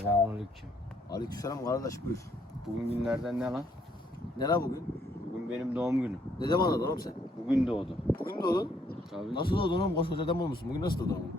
Selamünaleyküm. Aleykümselam kardeş buyur. Bugün günlerden ne lan? Ne la bugün? Bugün benim doğum günüm. Ne zaman doğdun oğlum sen? Bugün doğdu. Bugün doğdun. Tabii. Nasıl doğdun oğlum? Koskoca adam olmuşsun. Bugün nasıl doğdun oğlum?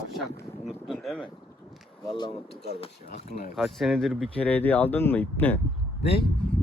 Yavşak. Unuttun değil mi? Vallahi unuttum kardeş ya. Hakkını ver. Kaç senedir bir kere hediye aldın mı İpne? Ne?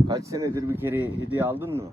Kaç senedir bir kere hediye aldın mı?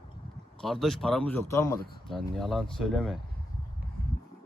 Kardeş paramız yoktu almadık. Lan yalan söyleme.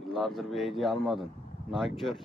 Yıllardır bir hediye almadın. Nankör.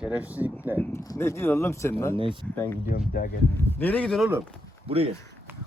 Şerefsiz İpne. Ne diyorsun oğlum sen Lan neyse ben gidiyorum bir daha gel. Nereye gidiyorsun oğlum? Buraya gel.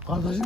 Kardeşim.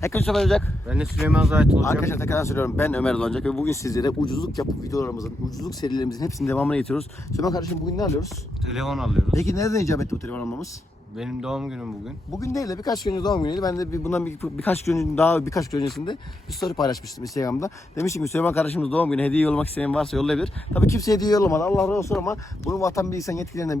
Herkese olacak. Ben de Süleyman Zahit olacağım. Arkadaşlar tekrar söylüyorum ben Ömer Doğancak ve bugün sizlere ucuzluk yapıp videolarımızın, ucuzluk serilerimizin hepsinin devamını getiriyoruz. Süleyman kardeşim bugün ne alıyoruz? Telefon alıyoruz. Peki nereden icap etti bu telefon almamız? Benim doğum günüm bugün. Bugün değil de birkaç gün önce doğum günüydü. Ben de bir, bundan bir, birkaç gün daha birkaç gün öncesinde bir story paylaşmıştım Instagram'da. Demiştim ki Süleyman kardeşimiz doğum günü hediye yollamak isteyen varsa yollayabilir. Tabii kimse hediye yollamadı. Allah razı olsun ama bunu vatan bilgisayar yetkililerinden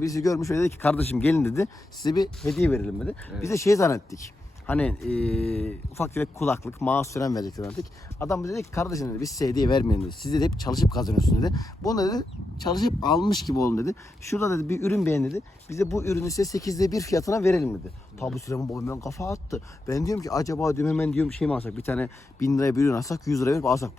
birisi görmüş ve dedi ki kardeşim gelin dedi. Size bir hediye verelim dedi. Biz de şey zannettik. Hani eee ufak tefek kulaklık, mouse falan verecekler zannettik. Adam dedi ki kardeşim dedi biz size hediye vermeyin dedi. Siz dedi hep çalışıp kazanıyorsunuz dedi. Bunu dedi çalışıp almış gibi olun dedi. Şurada dedi bir ürün beğen dedi. Bize bu ürünü size 8'de 1 fiyatına verelim dedi. Tabi Süleyman babam ben kafa attı. Ben diyorum ki acaba diyorum hemen diyorum şey mi alsak bir tane 1000 liraya bir ürün alsak 100 liraya verip alsak.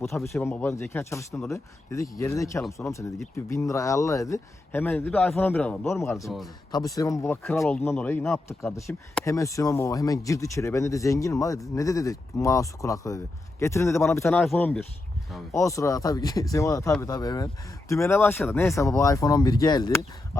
Bu tabi Süleyman babanın zeka çalıştığından dolayı dedi ki geri zekalı mısın oğlum sen dedi. Git bir 1000 lira ayarla dedi. Hemen dedi bir iPhone 11 alalım. Doğru mu kardeşim? Doğru. Tabi Süleyman baba kral olduğundan dolayı ne yaptık kardeşim? Hemen Süleyman baba hemen girdi içeriye. Ben dedi zenginim ha dedi. Ne dedi dedi mouse kulaklı dedi. Getirin dedi bana bir tane iPhone 11. Tabii. O sırada tabii ki da tabii tabii hemen dümene başladı. Neyse baba iPhone 11 geldi.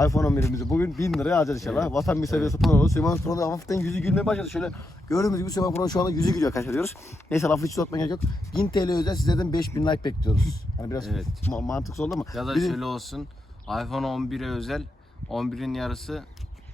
iPhone 11'imizi bugün 1000 liraya alacağız inşallah. Vatan bir seviyesi evet. oldu. Süleyman Pro'da hafiften yüzü gülmeye başladı. Şöyle gördüğümüz gibi Süleyman Pro'nun şu anda yüzü gülüyor arkadaşlar diyoruz. Neyse lafı hiç uzatmaya gerek yok. 1000 TL özel sizlerden 5000 like bekliyoruz. Hani biraz Evet. ma- mantıksız oldu ama. Ya da bizim- şöyle olsun. iPhone 11'e özel 11'in yarısı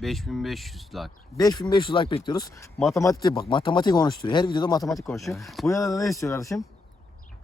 5500 like. 5500 like bekliyoruz. Matematik bak matematik konuşturuyor. Her videoda matematik konuşuyor. Bu yana da ne istiyor kardeşim?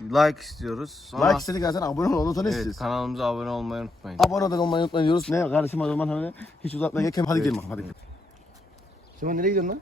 Like istiyoruz. Sonra Like istedik zaten abone ol. Onu da ne evet, istiyoruz? kanalımıza abone olmayı unutmayın. Abone olmayı unutmayın diyoruz. Ne kardeşim o zaman hani hiç uzatmaya gerek yok. Hadi gidelim bakalım hadi gidelim. Süleyman nereye gidiyorsun lan?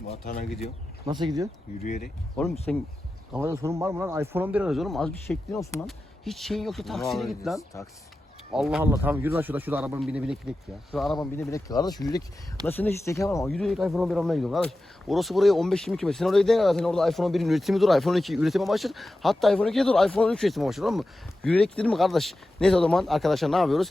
Vatana gidiyor. Nasıl gidiyor? Yürüyerek. Oğlum sen kafada sorun var mı lan? iPhone 11 alacağız oğlum. Az bir şeklin olsun lan. Hiç şeyin yoksa taksiyle git lan. Taksi. Allah Allah tamam yürü lan şurada şurada arabanın bine binek binek ya. Şurada arabanın bine binek kardeş yürüyerek. Nasıl ne hiç zeka var ama yürüyerek iPhone 11 almaya gidiyorum kardeş. Orası buraya 15-20 kilometre. Sen oraya değil zaten orada iPhone 11'in üretimi dur. iPhone 12 üretime başlar. Hatta iPhone 2'ye dur. iPhone 13 üretime başlar oğlum mu? Yürüyerek gidelim mi kardeş? Neyse o zaman arkadaşlar ne yapıyoruz?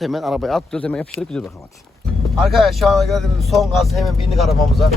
Hemen arabaya atlıyoruz hemen yapıştırıp gidiyoruz bakalım hadi. Arkadaşlar şu anda gördüğünüz son gaz hemen bindik arabamıza.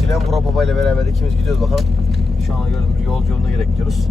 Süleyman Pro Baba ile beraber ikimiz gidiyoruz bakalım. Şu anda gördüğünüz yolcu yoluna gerek gidiyoruz.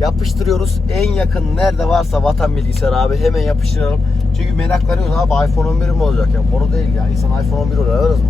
Yapıştırıyoruz. En yakın nerede varsa vatan bilgisayar abi hemen yapıştıralım. Çünkü meraklanıyoruz abi iPhone 11 mi olacak ya? Boru değil ya. İnsan iPhone 11 olur ararız mı?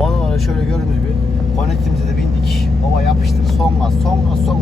Ondan sonra şöyle gördüğünüz gibi panetimize de bindik. Baba yapıştır son gaz son gaz son.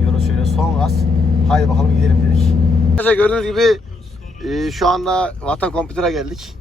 Diyoruz şöyle son gaz. Haydi bakalım gidelim dedik. Arkadaşlar gördüğünüz gibi e, şu anda Vatan Computer'a geldik.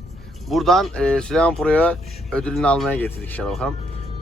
Buradan e, Süleyman Pro'ya ödülünü almaya getirdik inşallah bakalım.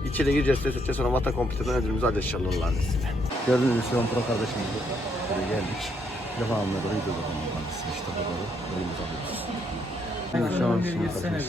İçeri gireceğiz, test edeceğiz sonra Vatan Computer'dan ödülümüzü alacağız inşallah Allah'ın izniyle. Gördüğünüz gibi Süleyman Pro kardeşimiz de buraya geldik. Almaya doğru gidiyoruz bakalım. Kendisi işte burada da ödülümüzü alıyoruz. Şu an Süleyman kardeşimiz.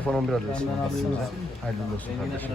iPhone 11 alıyoruz Süleyman kardeşimiz. Hayırlı olsun kardeşim.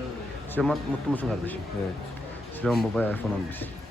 Süleyman mutlu musun kardeşim? Evet. Süleyman babaya iPhone 11.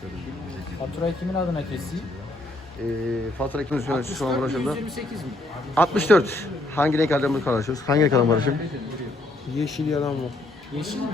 Gördüğünüz gibi. Faturayı kimin adına keseyim? Ee, fatura kimse şu an şu an uğraşında. 128 mi? 64. Hangi renk adamı karışıyoruz? Hangi renk adam karışım? Yeşil yalan var. Yeşil mi?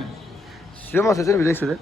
Süleyman sesini bir renk söyle.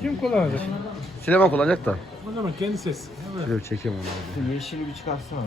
Kim kullanacak? Süleyman kullanacak da. O zaman kendi ses. Şöyle bir çekeyim onu abi. Yeşili bir çıkarsana.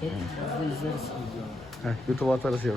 Çek. Biz de izleriz. Heh, YouTube atarız ya.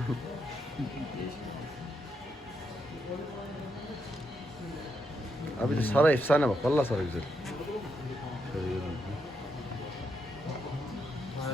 Abi de sarı efsane bak. Vallahi sarı güzel.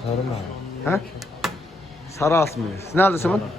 Sarı mı? Ha? Sarı asmıyor. Ne aldınız Süleyman?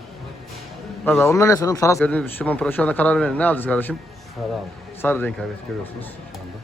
Valla ondan ne sorayım? Sarı gördüğünüz gibi Süleyman Pro şu anda karar verin. Ne aldınız kardeşim? Sarı abi. Sarı renk evet görüyorsunuz şu anda.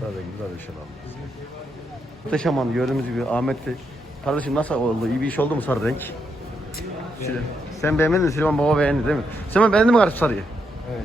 Sarı rengi var inşallah. Muhteşem an gördüğümüz gibi Ahmet Bey. Kardeşim nasıl oldu? İyi bir iş oldu mu sarı renk? Şöyle. Sen beğenmedin mi? Süleyman Baba beğendi değil mi? Süleyman beğendi mi kardeşim sarıyı? Evet.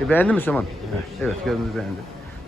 E beğendin mi Süleyman? Evet. Evet gördüğünüz beğendi.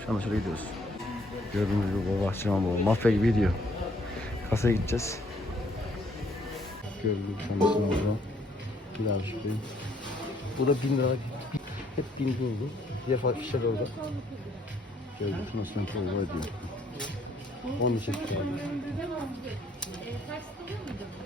Şu anda şöyle gidiyoruz. Gördüğünüz gibi baba Süleyman Baba mafya gibi gidiyor. Kasaya gideceğiz. Gördüğünüz gibi şu anda Süleyman Baba. Bir daha şuradayım. Bu da bin lira. Hep bin oldu. Bir defa fişler orada. Gördüğünüz gibi Süleyman Baba ödüyor. Onu çekti.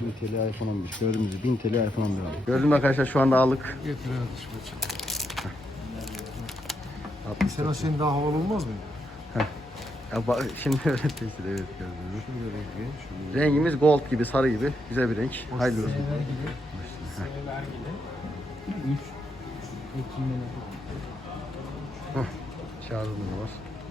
1000 TL iPhone 11. Gördüğünüz gibi 1000 TL iPhone 11 aldık. Gördüğünüz gibi arkadaşlar şu anda aldık. Getir hadi Sen o senin daha havalı olmaz mı? Ya bak, şimdi evet tesir evet gördüğünüz gibi. Rengimiz gold gibi sarı gibi güzel bir renk. Hayırlı olsun. Seneler gibi. 3 Ekim'e Şarjımız var.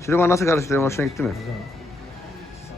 Süleyman nasıl karıştırıyor? Hoşuna gitti mi?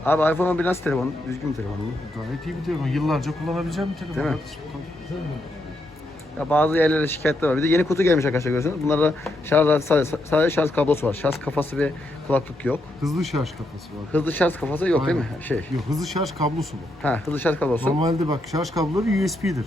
Abi iPhone 11 nasıl telefon? Düzgün bir telefon mu? Gayet iyi bir telefon. Yıllarca kullanabileceğim bir telefon. Değil mi? Ya bazı yerlere şikayetler var. Bir de yeni kutu gelmiş arkadaşlar görüyorsunuz. Bunlarda şarj, sadece, sadece şarj kablosu var. Şarj kafası ve kulaklık yok. Hızlı şarj kafası var. Hızlı şarj kafası yok değil mi? Şey. Yok hızlı şarj kablosu bu. Ha, hızlı şarj kablosu. Normalde bak şarj kabloları USB'dir.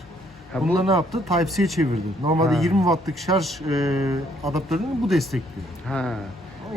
Ha, bu- Bunda ne yaptı? Type-C'ye çevirdi. Normalde Ha. 20 wattlık şarj e, adaptörünü bu destekliyor. Ha.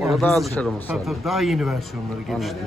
Orada daha hızlı şarj olması Tabii lazım. tabii daha yeni versiyonları geliştirdi.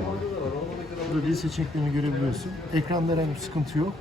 Burada dil seçeneklerini görebiliyorsun. Ekranda herhangi bir sıkıntı yok.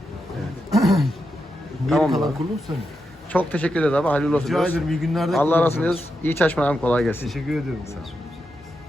Geri Tamam kalan kurulum senin. Çok teşekkür ederiz abi. Hayırlı olsun. Rica diyoruz. ederim iyi günlerde Allah razı olsun. İyi çalışmalar. Kolay gelsin. Teşekkür ederim.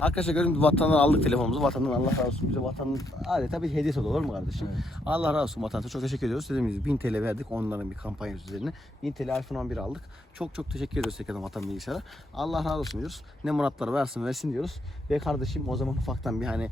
Arkadaşlar görün vatandan aldık telefonumuzu. Vatandan Allah razı olsun. Bize vatanın adeta bir hediyesi oldu olur mu kardeşim? Allah razı olsun vatandaşa çok teşekkür ediyoruz. Dediğimiz gibi 1000 TL verdik onların bir kampanyası üzerine. 1000 TL iPhone 11 aldık. Çok çok teşekkür ediyoruz tekrardan vatan bilgisayara. Allah razı olsun diyoruz. Ne muratları versin versin diyoruz. Ve kardeşim o zaman ufaktan bir hani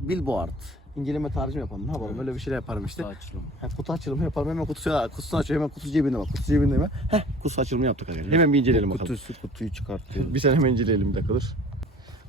billboard inceleme tarzı yapalım. Ne yapalım? Öyle bir şeyler yaparım işte. açılım. Ha, kutu açılımı yapalım. Hemen kutusu, kutusunu açıyor. Hemen kutu cebinde bak. Kutu cebinde hemen. Heh, kutu açılımı yaptık arkadaşlar. Hemen bir inceleyelim bakalım. Kutusu kutuyu çıkartıyor. Bir sene hemen inceleyelim bir dakika dur.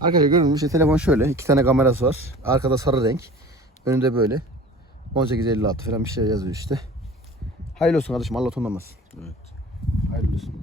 Arkadaşlar gibi işte telefon şöyle. iki tane kamerası var. Arkada sarı renk. Önünde böyle. 1856 falan bir şey yazıyor işte. Hayırlı olsun kardeşim Allah tonlamaz. Evet. Hayırlı olsun.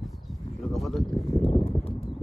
Şöyle kafada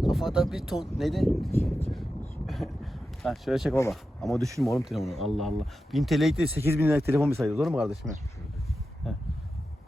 kafada bir ton neydi? ha şöyle çek baba. Ama düşürme oğlum telefonu. Allah Allah. 1000 TL'lik de 8000 liralık telefon bir sayılır. Doğru mu kardeşim?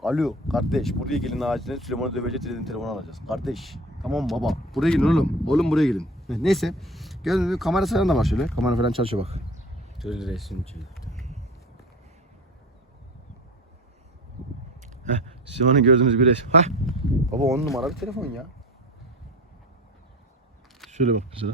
Alo kardeş buraya gelin acilen Süleyman'ı dövecek dediğin telefonu alacağız. Kardeş tamam baba buraya gelin oğlum. Oğlum buraya gelin. Neyse. Gördüğünüz kamera falan da var şöyle. Kamera falan çalışıyor bak. Şöyle resim çek. Süleyman'ın gördüğünüz bir resim. Heh. Baba on numara bir telefon ya. Şöyle bak mesela.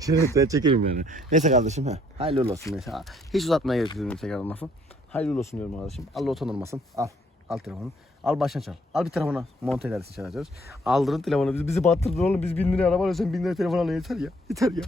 Şöyle sen çekelim yani. Neyse kardeşim ha. Hayırlı olsun neyse. Ha, Hiç uzatmaya gerek yok tekrardan lafı. Hayırlı olsun diyorum kardeşim. Allah utanırmasın. Al. Al telefonu. Al başına çal. Al bir telefona monte edersin çalacağız. Aldırın telefonu. Bizi, bizi battırdın oğlum. Biz bin liraya araba alıyorsun. Bin liraya telefon alıyorsun. Yeter ya. Yeter ya.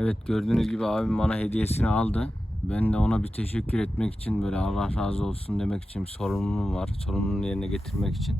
Evet gördüğünüz gibi abim bana hediyesini aldı. Ben de ona bir teşekkür etmek için böyle Allah razı olsun demek için sorumluluğum var. Sorumluluğunu yerine getirmek için.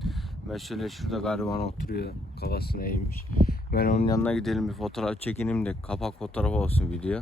Ben şöyle şurada gariban oturuyor kafasına eğmiş. Ben onun yanına gidelim bir fotoğraf çekinim de kapak fotoğrafı olsun video.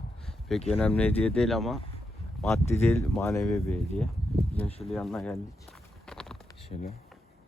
Pek önemli hediye değil ama maddi değil manevi bir hediye. Biz şöyle yanına geldik. Şöyle.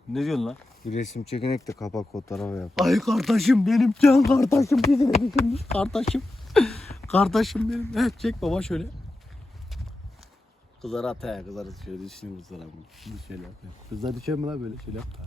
Ne diyorsun lan? Bir resim çekinek de kapak fotoğrafı yap. Ay kardeşim benim can kardeşim bizi de düşünmüş kardeşim. kardeşim benim. He çek baba şöyle. Kızlar at he kızlar şöyle düşünün kızlar abi. Şimdi şöyle yap. ya. Kızlar düşer mi lan böyle şöyle yap da.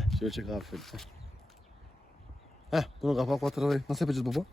Heh, şöyle çek aferin. Heh bunu kapak fotoğrafı nasıl yapacağız baba?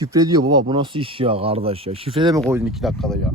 Şifre diyor baba bu nasıl iş ya kardeş ya. Şifre de mi koydun iki dakikada ya?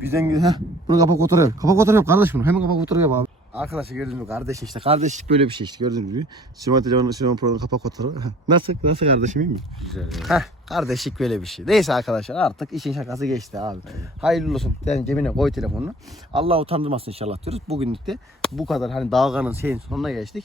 Bizden gidin heh. Bunu kapak fotoğrafı yap. Kapak fotoğrafı yap kardeş bunu. Hemen kapak fotoğrafı yap abi. Arkadaşlar gördünüz mü kardeş işte kardeşlik böyle bir şey işte gördüğünüz gibi. Süleyman Telefon'un Süleyman Pro'nun kapak fotoğrafı. nasıl nasıl kardeşim iyi mi? Güzel. evet. Heh kardeşlik böyle bir şey. Neyse arkadaşlar artık işin şakası geçti abi. Hayırlı olsun. Sen cebine koy telefonunu. Allah utandırmasın inşallah diyoruz. Bugünlük de bu kadar hani dalganın şeyin sonuna geçtik.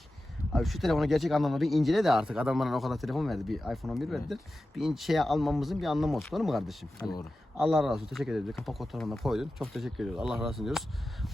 Abi şu telefonu gerçek anlamda bir incele de artık adam bana o kadar telefon verdi. Bir iPhone 11 verdi. Bir in- şey almamızın bir anlamı olsun. Doğru mu kardeşim? Hani Doğru. Allah razı olsun. Teşekkür ederiz. Kapak fotoğrafını koydun. Çok teşekkür ediyoruz. Allah razı olsun diyoruz.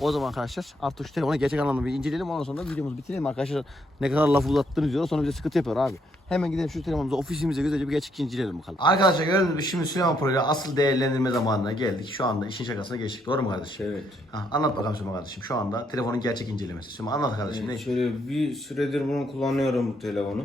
O zaman arkadaşlar artık şu telefonu gerçek anlamda bir inceleyelim. Ondan sonra da videomuzu bitirelim. Arkadaşlar ne kadar laf uzattınız diyorlar. Sonra bize sıkıntı yapıyor abi. Hemen gidelim şu telefonumuza ofisimize güzelce bir gerçek inceleyelim bakalım. Arkadaşlar gördüğünüz gibi şimdi Süleyman Pro ile asıl değerlendirme zamanına geldik. Şu anda işin şakasına geçtik. Doğru mu kardeşim? Evet. Ha, anlat bakalım Süleyman kardeşim. Şu anda telefonun gerçek incelemesi. Süleyman anlat kardeşim. Ne? Şöyle bir süredir bunu kullanıyorum bu telefonu.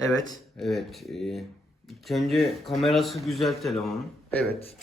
Evet. Evet. E, ilk önce kamerası güzel telefonun. Evet.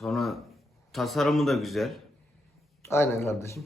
Sonra tasarımı da güzel. Aynen kardeşim.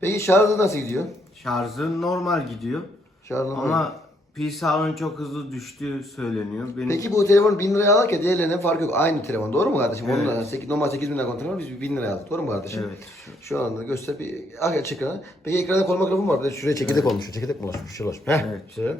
Peki şarjı nasıl gidiyor? Şarjı normal gidiyor. Şarjı Ama pil sağlığının çok hızlı düştüğü söyleniyor. Benim Peki bu telefon 1000 liraya alırken diğerlerinden farkı yok. Aynı telefon doğru mu kardeşim? Evet. Onun da 8, normal 8000 lira telefon biz 1000 liraya aldık. Doğru mu kardeşim? Evet. Şu anda göster bir aç ekranı. Peki ekranda koruma grafı var? Bir de şuraya çekirdek olmuş. Çekirdek mi ulaşmış? Şuraya ulaşmış. Heh. Evet. Şöyle.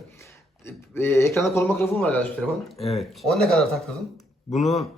e, ekranda koruma mikrofonu var kardeşim telefon. Evet. O ne kadar taktırdın? Bunu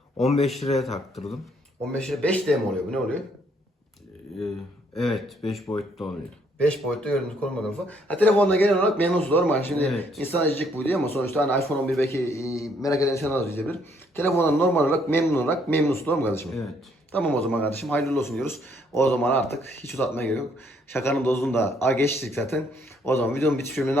15 liraya taktırdım. 15 lira 5D mi oluyor bu ne oluyor? Ee, evet 5 boyutlu oluyor. 5 boyutta görüntü koruma mikrofonu. Ha telefonda genel olarak memnunsun doğru mu? Şimdi Evet. insan izleyecek bu diye ama sonuçta hani iPhone 11 belki e, merak eden insanlar da izleyebilir. Telefondan normal olarak memnun olarak memnunsun doğru mu kardeşim? Evet. Tamam o zaman kardeşim hayırlı olsun diyoruz. O zaman artık hiç uzatmaya gerek yok. Şakanın dozunu da a geçtik zaten. O zaman videonun bitiş bölümünü ne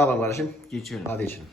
yapalım kardeşim? Geçelim. Hadi geçelim.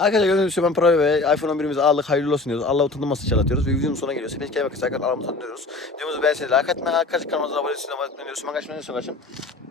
Arkadaşlar gördüğünüz gibi ben Pro ve iPhone 11'imizi aldık. Hayırlı olsun diyoruz. Allah utandırmasın inşallah diyoruz. Ve videonun sonuna geliyoruz. Hepinize kendine bakın. Aramızdan dönüyoruz. Videomuzu beğenseniz like atmayı, arkadaşlar kanalımıza abone olmayı, abone olmayı diyoruz. Ben kaçmayı ne?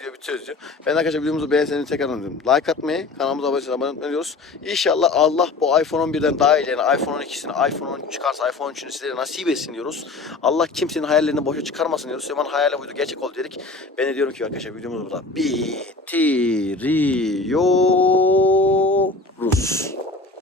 Video bitiyoruz diyor. Ben arkadaşlar videomuzu beğenseniz tekrardan diyorum. Like atmayı, kanalımıza abone olmayı, olmayı diyoruz. İnşallah Allah bu iPhone 11'den daha iyilerini, iPhone 12'sini, iPhone 13 çıkarsa iPhone 3'ünü size nasip etsin diyoruz. Allah kimsenin hayallerini boşa çıkarmasın diyoruz. Süleyman hayali buydu. Gerçek oldu dedik. Ben de diyorum ki arkadaşlar videomuzu burada bitiriyoruz.